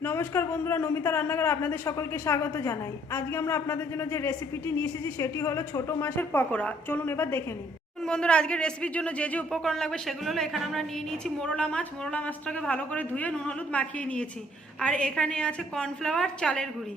নমস্কার বন্ধুরা, নমিতা রান্নাঘর আপনাদের সকলকে স্বাগত জানাই। আজকে আমরা আপনাদের জন্য যে রেসিপিটি নিয়ে এসেছি, সেটি হলো ছোট মাছের পকোড়া। চলুন এবার দেখে নিই। বন্ধুরা, আজকের রেসিপির জন্য যে যে উপকরণ লাগবে, সেগুলো হলো এখানে আমরা নিয়ে নিয়েছি মোরলা মাছ। মোরলা মাছটাকে ভালো করে ধুয়ে নুন, হলুদ মাখিয়ে নিয়েছি। আর এখানে আছে কর্নফ্লাওয়ার চালের গুঁড়ি।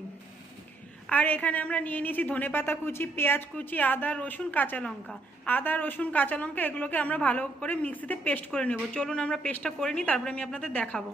আর এখানে আমরা নিয়ে নিয়েছি ধনেপাতা কুচি, পেঁয়াজ কুচি, আদা, রসুন, কাঁচা লঙ্কা। আদা, রসুন, কাঁচা লঙ্কা, এগুলোকে আমরা ভালো করে মিক্সিতে পেস্ট করে নেব। চলুন আমরা পেস্টটা করে নিই, তারপরে আমি আপনাদের দেখাবো।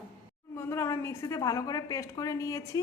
বন্ধুরা, আমরা মিক্সিতে ভালো করে পেস্ট করে নিয়েছি।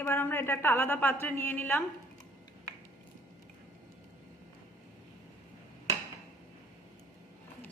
এবার আমরা এটা একটা আলাদা পাত্রে নিয়ে নিলাম।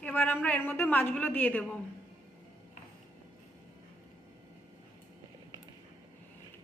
এবার আমরা এর মধ্যে মাছগুলো দিয়ে দেব।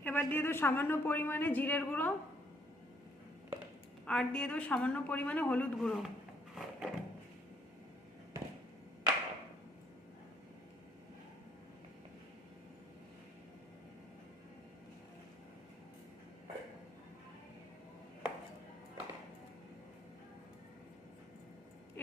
এবার দিয়ে দেবো সামান্য পরিমাণে জিরের গুঁড়ো আর দিয়ে দেবো সামান্য পরিমাণে হলুদ গুঁড়ো।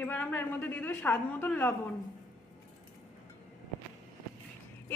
এবার আমরা এর মধ্যে দিয়ে দেবো স্বাদ মতন লবণ।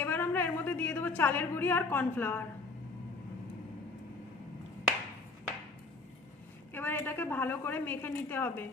এবার আমরা এর মধ্যে দিয়ে দেবো চালের গুঁড়ি আর কর্নফ্লাওয়ার। এবার এটাকে ভালো করে মেখে নিতে হবে।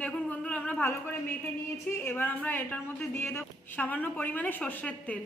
দেখুন বন্ধুরা, আমরা ভালো করে মেখে নিয়েছি। এবার আমরা এটার মধ্যে দিয়ে দেবো সামান্য পরিমাণে সর্ষের তেল।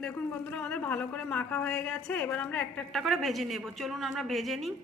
দেখুন বন্ধুরা, আমাদের ভালো করে মাখা হয়ে গেছে। এবার আমরা একটা একটা করে ভেজে নেব। চলুন আমরা ভেজে নিই।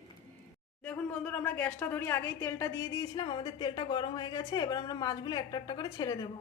দেখুন বন্ধুরা, আমরা গ্যাসটা ধরি আগেই তেলটা দিয়ে দিয়েছিলাম। আমাদের তেলটা গরম হয়ে গেছে। এবার আমরা মাছগুলো একটা একটা করে ছেড়ে দেব।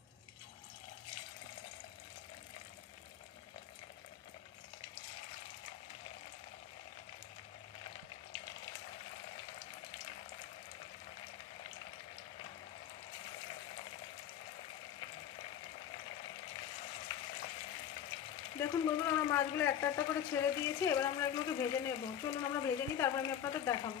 দেখুন বন্ধুরা, আমরা মাছগুলো একটা একটা করে ছেড়ে দিয়েছি, এবার আমরা এগুলোকে ভেজে নেব। চলুন আমরা ভেজে নিই, তারপর আমি আপনাদের দেখাবো।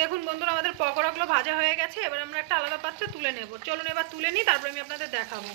দেখুন বন্ধুরা, আমাদের পকোড়াগুলো ভাজা হয়ে গেছে, এবার আমরা একটা আলাদা পাত্রে তুলে নেব। চলুন এবার তুলে নিই, তারপর আমি আপনাদের দেখাবো।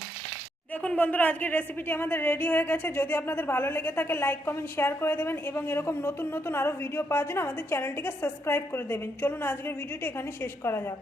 দেখুন বন্ধুরা, আজকের রেসিপিটি আমাদের রেডি হয়ে গেছে। যদি আপনাদের ভালো লেগে থাকে লাইক কমেন্ট শেয়ার করে দেবেন এবং এরকম নতুন নতুন আরও ভিডিও পাওয়ার জন্য আমাদের চ্যানেলটিকে সাবস্ক্রাইব করে দেবেন। চলুন আজকের ভিডিওটি এখানে শেষ করা যাক।